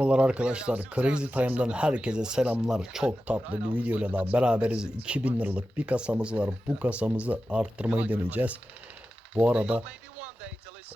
Merhabalar arkadaşlar. Crazy Time'dan herkese selamlar. Çok tatlı bir videoyla daha beraberiz. 2000 liralık bir kasamız var. Bu kasamızı arttırmayı deneyeceğiz. Bu arada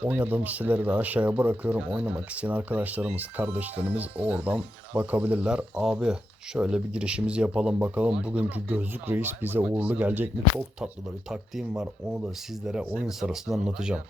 oynadığım siteleri de aşağıya bırakıyorum. Oynamak isteyen arkadaşlarımız, kardeşlerimiz oradan bakabilirler. Abi şöyle bir girişimizi yapalım bakalım. Bugünkü gözlük reis bize uğurlu gelecek mi? Çok tatlı da bir taktiğim var. Onu da sizlere oyun sırasında anlatacağım.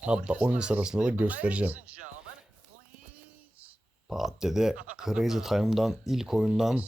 Hatta oyun sırasında da göstereceğim. Pat dedi. Crazy Time'dan ilk oyundan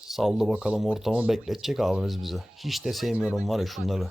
saldı bakalım ortamı bekletecek abimiz bizi. Hiç de sevmiyorum var ya şunları.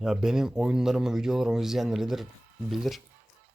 Ya benim oyunlarımı, videolarımı izleyenleridir bilir.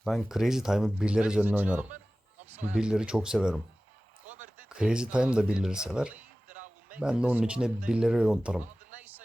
Ben Crazy Time'ı birileri üzerine oynarım. Birileri çok severim. Crazy Time da birileri sever. Ben de onun içine birileri yontarım.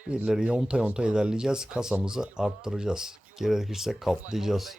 Birileri yonta yonta ilerleyeceğiz. Kasamızı arttıracağız. Gerekirse katlayacağız.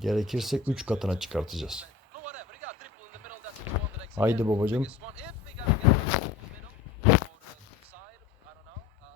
Gerekirse 3 katına çıkartacağız. Haydi babacım.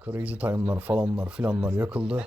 Crazy Time'lar falanlar filanlar yakıldı.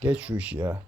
Geç şu işi ya.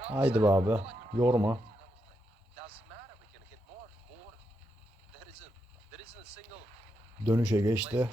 Haydi be abi. Yorma. Dönüşe geçti.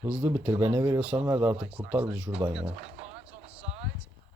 Hızlı bitir be ne veriyorsan ver de artık kurtar bizi şuradan ya.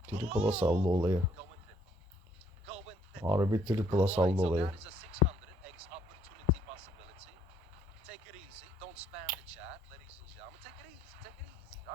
Triple'a saldı olayı. Harbi triple'a saldı olayı.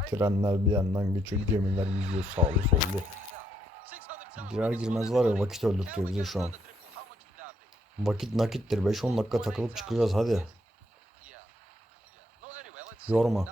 Trenler bir yandan geçiyor, gemiler yüzüyor sağlı sollu. Girer girmez var ya vakit öldürtüyor bize şu an. Vakit nakittir 5-10 dakika takılıp çıkacağız hadi. Yorma.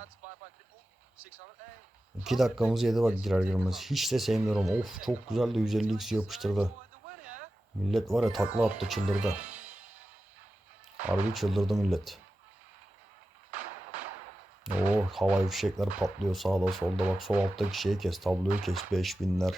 2 dakikamız yedi bak girer girmez. Hiç de sevmiyorum. Of çok güzel de 150x yapıştırdı. Millet var ya takla attı çıldırdı. Harbi çıldırdı millet. Oo havai fişekler patlıyor sağda solda. Bak sol alttaki şeyi kes tabloyu kes. 5000'ler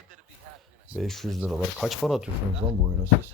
500 liralar. Kaç para atıyorsunuz lan bu oyuna siz?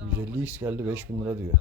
150x geldi 5000 lira diyor.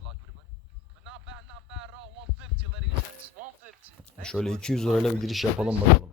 Şöyle 200 lirayla bir giriş yapalım bakalım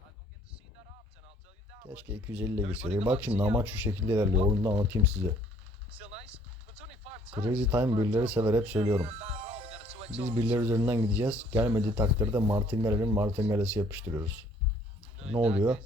keşke 250 ile girseydik bak şimdi amaç şu şekilde ilerliyor oyunda anlatayım size Crazy Time birileri sever hep söylüyorum biz birileri üzerinden gideceğiz. Gelmediği takdirde martingalle'nin martingalesi yapıştırıyoruz. Ne oluyor?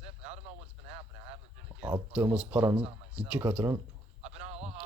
Attığımız paranın iki katının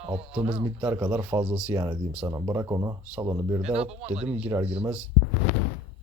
attığımız miktar kadar fazlası yani diyeyim sana. Bırak onu. Salonu bir de hop dedim girer girmez.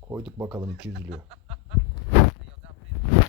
Koyduk bakalım 200 lira.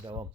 Devam.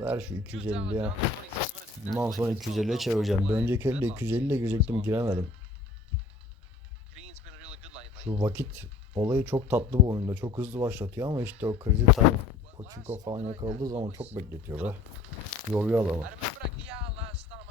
Ver şu 250 ya. Down 26 minutes now. Bundan sonra 250'ye çevireceğim. Bir önceki elde 250 ile girecektim giremedim. Şu vakit olayı çok tatlı bu oyunda. Çok hızlı başlatıyor ama işte o Crazy Time Pachinko falan yakaladığı zaman çok bekletiyor be. Yoruyor adamı.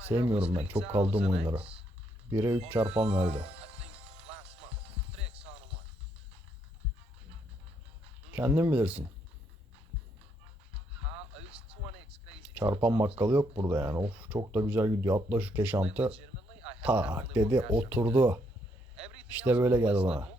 Sevmiyorum ben. Çok and oyunlara. eggs. 1'e 3 çarpan verdi. Kendin bilirsin. How is 20x crazy? Çarpan bakkalı yok burada yani. Of çok da güzel gidiyor. Atla şu keşantı. Tak dedi oturdu. İşte böyle like bana.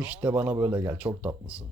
İşte bana böyle gel. Çok tatlısın.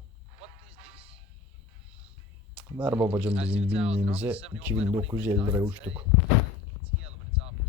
Ver babacım bizim binliğimize Trump is 2950 liraya uçtuk.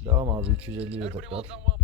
Devam abi 250 ile Everybody tekrar. well done, well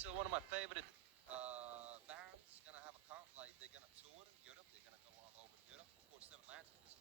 Basically one of my favorite uh, bands. Gonna have a comp like they're gonna tour in Europe. They're gonna go all over Europe. Of course, Seven Lanterns.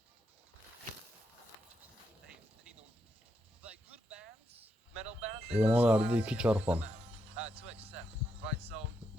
They they don't like good bands, metal bands. verdi 2 çarpan. Uh,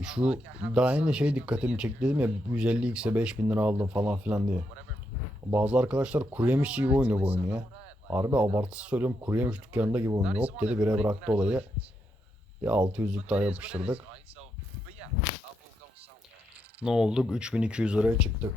Şu daha yeni şey dikkatimi çekti dedim ya 150 x'e 5000 lira aldım falan filan diye. Bazı arkadaşlar kuru yemiş gibi oynuyor bu oyunu ya. Harbi abartısı söylüyorum kuru yemiş dükkanında gibi oynuyor. Hop dedi bire bıraktı olayı. Bir 600'lük daha yapıştırdık. Ne olduk? 3200 liraya çıktık.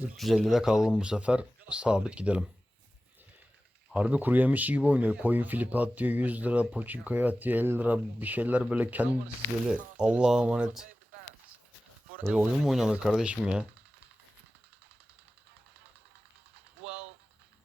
350'de kaldım bu sefer. Sabit gidelim. Harbi kuru yemiş gibi oynuyor. Coin flip atıyor 100 lira, pachinkoya atıyor 50 lira bir şeyler böyle kendi böyle Allah'a emanet. Böyle oyun mu oynanır kardeşim ya?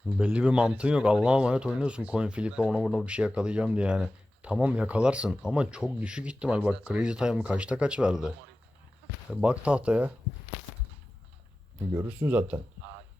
Belli bir mantığın yok. Allah'a emanet oynuyorsun coin flip'e ona burada bir şey yakalayacağım diye yani. Tamam yakalarsın ama çok düşük ihtimal. Bak Crazy Time kaçta kaç verdi. E Bak tahtaya. Görürsün zaten.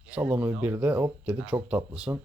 Salonu bir de hop dedi çok tatlısın.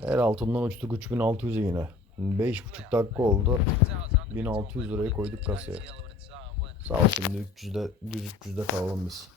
Her altından uçtuk 3600'e yine. 5,5 dakika oldu. 1600 lirayı koyduk kasaya. Sağ ol şimdi 300'de düz 300'de kalalım biz.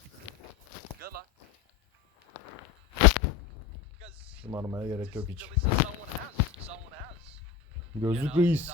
Şımarmaya gerek yok hiç. Gözlük reis.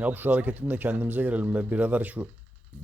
Yap şu hareketini de kendimize gelelim be. Bire ver şu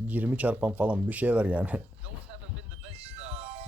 20 çarpan falan bir şey ver yani. Uh,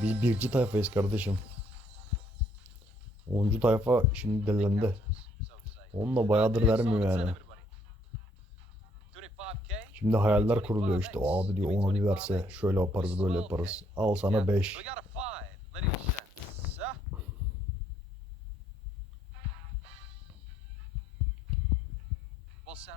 Biz birci tayfayız kardeşim. Oncu tayfa şimdi say. Onu da bayağıdır vermiyor yani. 25k. Şimdi hayaller kuruluyor işte. O abi diyor ona bir verse şöyle yaparız böyle yaparız. Al sana 5.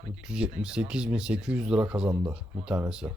378.800 lira kazandı bir tanesi.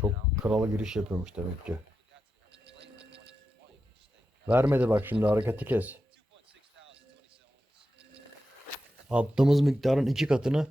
Çok kral giriş yapıyormuş demek ki. Vermedi bak şimdi hareketi kes. Attığımız miktarın iki katını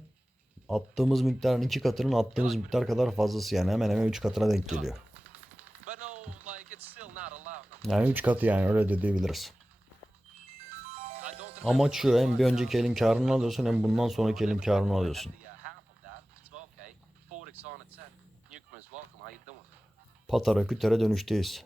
attığımız miktarın iki katının attığımız miktar kadar fazlası yani hemen hemen üç katına denk geliyor. Yani üç katı yani öyle de diyebiliriz. Amaç şu hem bir önceki elin karını alıyorsun hem bundan sonraki elin karını alıyorsun. the half of that. 12k. Forex on at 10. Newcomers welcome. How you doing? Patara kütere dönüşteyiz.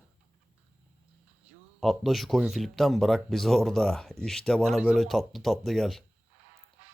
Atla şu coin flip'ten bırak bizi orada. İşte bana böyle tatlı tatlı gel.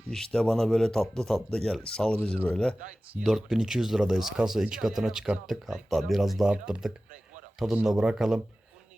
İşte bana böyle tatlı tatlı gel. Sal bizi böyle. 4200 liradayız. Kasa iki katına çıkarttık. Hatta biraz daha arttırdık. Tadını da bırakalım.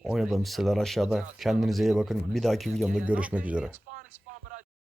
Oynadığım siteler aşağıda. Kendinize iyi bakın. Bir dahaki videomda görüşmek üzere.